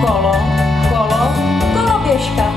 kolo, kolo, koloběžka.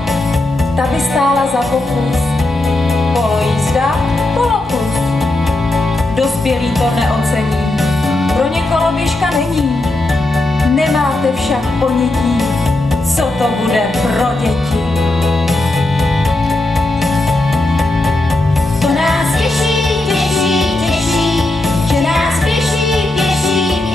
Ta by stála za pokus. Polojízda, polokus. Dospělí to neocení. Pro ně koloběžka není. Nemáte však ponětí, co to bude.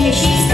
que